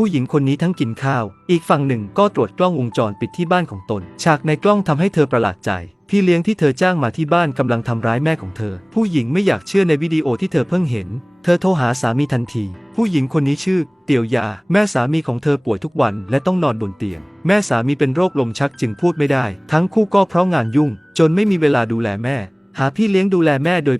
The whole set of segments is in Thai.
ผู้หญิงคนนี้ทั้งกินข้าว อีกฝั่งหนึ่งก็ตรวจกล้องวงจรปิดที่บ้านของตน ฉากในกล้องทำให้เธอประหลาดใจ พี่เลี้ยงที่เธอจ้างมาที่บ้านกำลังทำร้ายแม่ของเธอ ผู้หญิงไม่อยากเชื่อในวิดีโอที่เธอเพิ่งเห็น เธอโทรหาสามีทันที ผู้หญิงคนนี้ชื่อ เตียวยา แม่สามีของเธอป่วยทุกวันและต้องนอนบนเตียง แม่สามีเป็นโรคลมชักจึงพูดไม่ได้ ทั้งคู่ก็เพราะงานยุ่ง จนไม่มีเวลาดูแลแม่ หาพี่เลี้ยงดูแลแม่โดย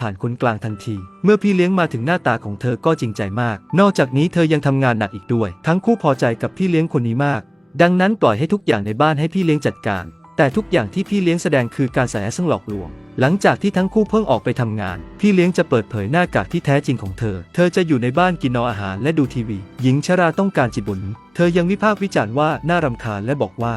ผ่านคนกลางทันที เมื่อพี่เลี้ยงมาถึงหน้าตาของเธอก็จริงใจมาก นอกจากนี้เธอยังทำงานหนักอีกด้วย ทั้งคู่พอใจกับพี่เลี้ยงคนนี้มาก ดังนั้นปล่อยให้ทุกอย่างในบ้านให้พี่เลี้ยงจัดการ แต่ทุกอย่างที่พี่เลี้ยงแสดงคือการแสซึ่งหลอกลวง หลังจากที่ทั้งคู่เพิ่งออกไปทำงาน พี่เลี้ยงจะเปิดเผยหน้ากากที่แท้จริงของเธอ เธอจะอยู่ในบ้านกินนอนอาหารและดูทีวี หญิงชราต้องการจิตบุญเธอยังวิพากษ์วิจารณ์ว่าน่ารำคาญและบอกว่า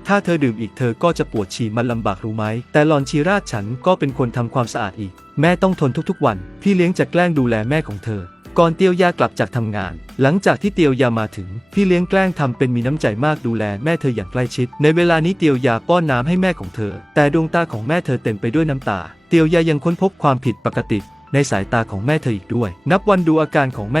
ถ้าเธอดื่มอีกเธอก็จะปวดฉี่มันลำบากรู้ไหม แต่หลอนชีราชฉันก็เป็นคนทำความสะอาดอีก แม่ต้องทนทุกๆวัน พี่เลี้ยงจะแกล้งดูแลแม่ของเธอ ก่อนเตียวยากลับจากทำงาน หลังจากที่เตียวยามาถึง พี่เลี้ยงแกล้งทำเป็นมีน้ำใจมากดูแลแม่เธออย่างใกล้ชิด ในเวลานี้เตียวยาป้อนน้ำให้แม่ของเธอ แต่ดวงตาของแม่เธอเต็มไปด้วยน้ำตา เตียวยายังค้นพบความผิดปกติ ในสายตาของแม่เธออีกด้วย นับวันดูอาการของแม่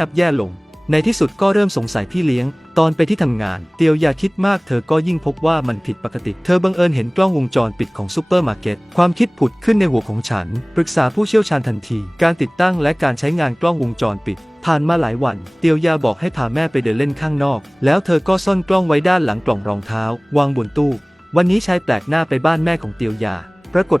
นับแย่ลง ในที่สุดก็เริ่มสงสัยพี่เลี้ยง ตอนไปที่ทำงาน เตียวยาคิดมากเธอก็ยิ่งพบว่ามันผิดปกติ เธอบังเอิญเห็นกล้องวงจรปิดของซูเปอร์มาร์เก็ต ความคิดผุดขึ้นในหัวของฉัน ปรึกษาผู้เชี่ยวชาญทันที การติดตั้งและการใช้งานกล้องวงจรปิดผ่านมาหลายวัน เตียวยาบอกให้พาแม่ไปเดินเล่นข้างนอก แล้วเธอก็ซ่อนกล้องไว้ด้านหลังกล่องรองเท้า วางบนตู้ วันนี้ชายแปลกหน้าไปบ้านแม่ของเตียวยา ปรากฏ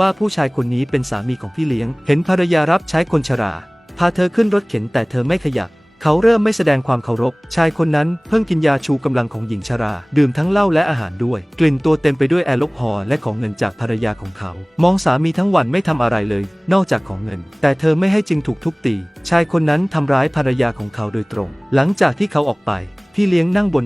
ว่าผู้ชายคนนี้เป็นสามีของพี่เลี้ยง เห็นภรรยารับใช้คนชรา พาเธอขึ้นรถเข็นแต่เธอไม่ขยับ เขาเริ่มไม่แสดงความเคารพ ชายคนนั้นเพิ่งกินยาชูกำลังของหญิงชรา ดื่มทั้งเหล้าและอาหารด้วย กลิ่นตัวเต็มไปด้วยแอลกอฮอล์และของเงินจากภรรยาของเขา มองสามีทั้งวันไม่ทำอะไรเลย นอกจากของเงิน แต่เธอไม่ให้จึงถูกทุบตี ชายคนนั้นทำร้ายภรรยาของเขาโดยตรง หลังจากที่เขาออกไป พี่เลี้ยงนั่งบน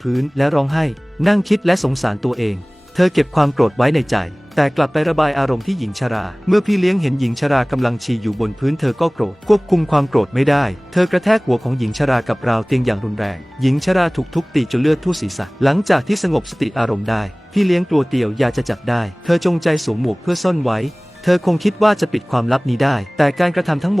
พื้นและร้องไห้ นั่งคิดและสงสารตัวเอง เธอเก็บความโกรธไว้ในใจ แต่กลับไประบายอารมณ์ที่หญิงชรา เมื่อพี่เลี้ยงเห็นหญิงชรากำลังฉี่อยู่บนพื้นเธอก็โกรธ ควบคุมความโกรธไม่ได้ เธอกระแทกหัวของหญิงชรากับราวเตียงอย่างรุนแรง หญิงชราถูกทุบตีจนเลือดทั่วศีรษะ หลังจากที่สงบสติอารมณ์ได้ พี่เลี้ยงกลัวเตียวยาจะจับได้ เธอจงใจสวมหมวกเพื่อซ่อนไว้เธอคงคิดว่าจะปิดความลับนี้ได้ แต่การกระทำทั้งห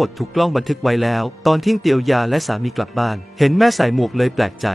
มดถูกกล้องบันทึกไว้แล้ว ตอนที่เตียวยาและสามีกลับบ้าน เห็นแม่ใส่หมวกเลยแปลกใจ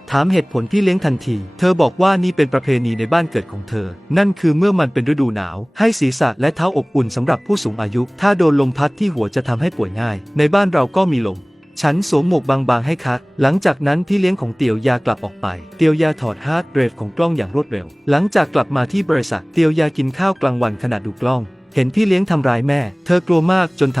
ถามเหตุผลพี่เลี้ยงทันที เธอบอกว่านี่เป็นประเพณีในบ้านเกิดของเธอ นั่นคือเมื่อมันเป็นฤดูหนาว ให้ศีรษะและเท้าอบอุ่นสำหรับผู้สูงอายุ ถ้าโดนลมพัดที่หัวจะทำให้ป่วยง่าย ในบ้านเราก็มีลมฉันสวมหมวกบางๆให้คัดหลังจากนั้นพี่เลี้ยงของเตียวยากลับออกไป เตียวยาถอดฮาร์ดเรทของกล้องอย่างรวดเร็ว หลังจากกลับมาที่บริษัท เตียวยากินข้าวกลางวันขณะดูกล้อง เห็นพี่เลี้ยงทำร้ายแม่ เธอกลัวมากจนท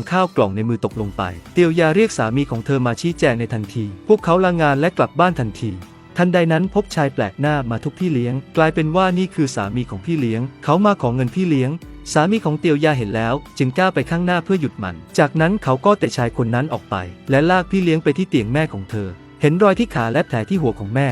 ำข้าวกล่องในมือตกลงไป เตียวยาเรียกสามีของเธอมาชี้แจงในทันที พวกเขาลางานและกลับบ้านทันที ทันใดนั้นพบชายแปลกหน้ามาทุบพี่เลี้ยง กลายเป็นว่านี่คือสามีของพี่เลี้ยง เขามาขอเงินพี่เลี้ยง สามีของเตียวยาเห็นแล้ว จึงก้าวไปข้างหน้าเพื่อหยุดมัน จากนั้นเขาก็เตะชายคนนั้นออกไป และลากพี่เลี้ยงไปที่เตียงแม่ของเธอ เห็นรอยที่ขาและแผลที่หัวของแม่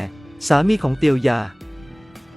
สามีของเตียวยา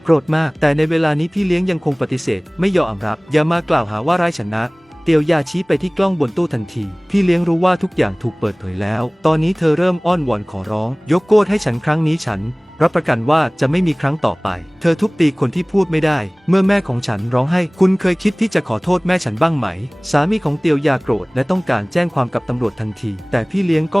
โกรธมาก แต่ในเวลานี้พี่เลี้ยงยังคงปฏิเสธ ไม่ยอมรับ อย่ามากล่าวหาว่าร้ายชนะ เตียวยาชี้ไปที่กล้องบนตู้ทันที พี่เลี้ยงรู้ว่าทุกอย่างถูกเปิดเผยแล้ว ตอนนี้เธอเริ่มอ้อนวอนขอร้อง ยกโกรธให้ฉันครั้งนี้ฉัน รับประกันว่าจะไม่มีครั้งต่อไป เธอทุบตีคนที่พูดไม่ได้ เมื่อแม่ของฉันร้องให้ คุณเคยคิดที่จะขอโทษแม่ฉันบ้างไหม สามีของเตียวยาโกรธและต้องการแจ้งความกับตำรวจทันที แต่พี่เลี้ยงก็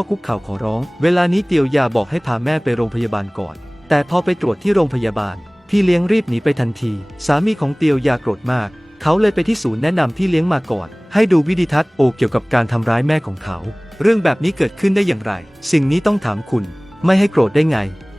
คุกเข่าขอร้อง เวลานี้เตียวยาบอกให้พาแม่ไปโรงพยาบาลก่อน แต่พอไปตรวจที่โรงพยาบาล พี่เลี้ยงรีบหนีไปทันที สามีของเตียวยาโกรธมาก เขาเลยไปที่ศูนย์แนะนำพี่เลี้ยงมาก่อน ให้ดูวิดีทัศน์โอเกี่ยวกับการทำร้ายแม่ของเขา เรื่องแบบนี้เกิดขึ้นได้อย่างไร สิ่งนี้ต้องถามคุณ ไม่ให้โกรธได้ไง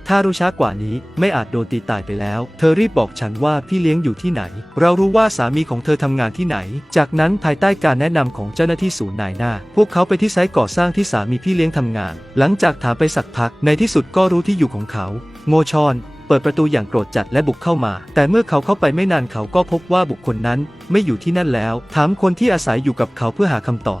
ถ้ารู้ช้ากว่านี้ไม่อาจโดนตีตายไปแล้ว เธอรีบบอกฉันว่าพี่เลี้ยงอยู่ที่ไหน เรารู้ว่าสามีของเธอทำงานที่ไหน จากนั้นภายใต้การแนะนำของเจ้าหน้าที่ศูนย์นายหน้า พวกเขาไปที่ไซต์ก่อสร้างที่สามีพี่เลี้ยงทำงาน หลังจากถามไปสักพักในที่สุดก็รู้ที่อยู่ของเขาโงชอน เปิดประตูอย่างโกรธจัดและบุกเข้ามา แต่เมื่อเขาเข้าไปไม่นานเขาก็พบว่าบุคคลนั้นไม่อยู่ที่นั่นแล้ว ถามคนที่อาศัยอยู่กับเขาเพื่อหาคำตอบ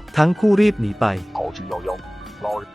ทั้งคู่รีบหนีไป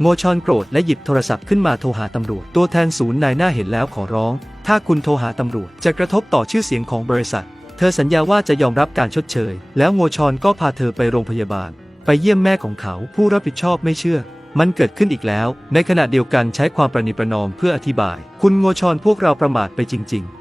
โมชอนโกรธและหยิบโทรศัพท์ขึ้นมาโทรหาตำรวจ ตัวแทนศูนย์นายหน้าเห็นแล้วขอร้อง ถ้าคุณโทรหาตำรวจจะกระทบต่อชื่อเสียงของบริษัท เธอสัญญาว่าจะยอมรับการชดเชย แล้วโมชอนก็พาเธอไปโรงพยาบาล ไปเยี่ยมแม่ของเขาผู้รับผิดชอบไม่เชื่อ มันเกิดขึ้นอีกแล้ว ในขณะเดียวกันใช้ความประนีประนอมเพื่ออธิบาย คุณโงชอนพวกเราประมาทไปจริง ๆ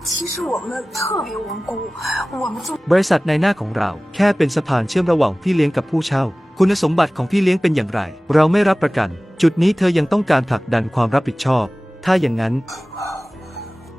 บริษัทในหน้าของเราแค่เป็นสะพานเชื่อมระหว่างพี่เลี้ยงกับผู้เช่า คุณสมบัติของพี่เลี้ยงเป็นอย่างไร เราไม่รับประกัน จุดนี้เธอยังต้องการผลักดันความรับผิดชอบ ถ้าอย่างนั้น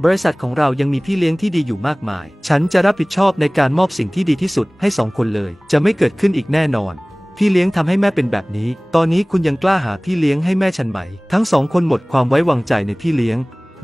บริษัทของเรายังมีพี่เลี้ยงที่ดีอยู่มากมาย ฉันจะรับผิดชอบในการมอบสิ่งที่ดีที่สุดให้สองคนเลย จะไม่เกิดขึ้นอีกแน่นอน พี่เลี้ยงทำให้แม่เป็นแบบนี้ ตอนนี้คุณยังกล้าหาพี่เลี้ยงให้แม่ฉันไหม ทั้งสองคนหมดความไว้วางใจในพี่เลี้ยง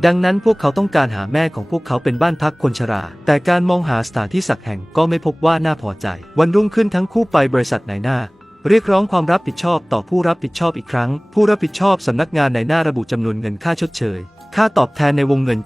ดังนั้นพวกเขาต้องการหาแม่ของพวกเขาเป็นบ้านพักคนชรา แต่การมองหาสถานที่สักแห่งก็ไม่พบว่าน่าพอใจ วันรุ่งขึ้นทั้งคู่ไปบริษัทนายหน้า เรียกร้องความรับผิดชอบต่อผู้รับผิดชอบอีกครั้ง ผู้รับผิดชอบสำนักงานนายหน้าระบุจำนวนเงินค่าชดเชย ค่าตอบแทนในวงเงิน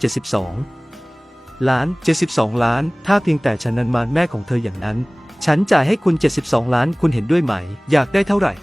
72ล้าน 72 ล้าน ถ้าเพียงแต่ฉันนั้นมานแม่ของเธออย่างนั้น ฉันจ่ายให้คุณ 72 ล้าน คุณเห็นด้วยไหม อยากได้เท่าไหร่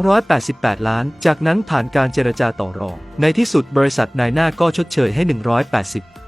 288 ล้าน จากนั้นผ่านการเจรจาต่อรอง ในที่สุดบริษัทนายหน้าก็ชดเชยให้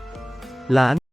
180 ล้าน